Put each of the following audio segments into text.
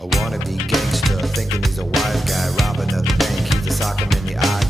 A wannabe gangster, thinking he's a wise guy, robbing a bank. He's a sock in the eye.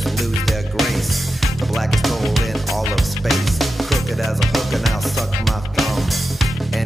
just lose their grace. The blackest hole in all of space. Crooked as a hook, and I'll suck my thumb.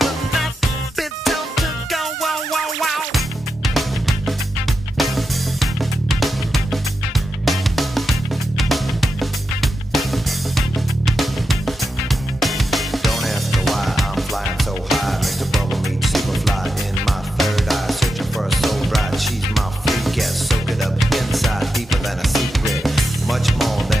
much more than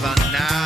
never now.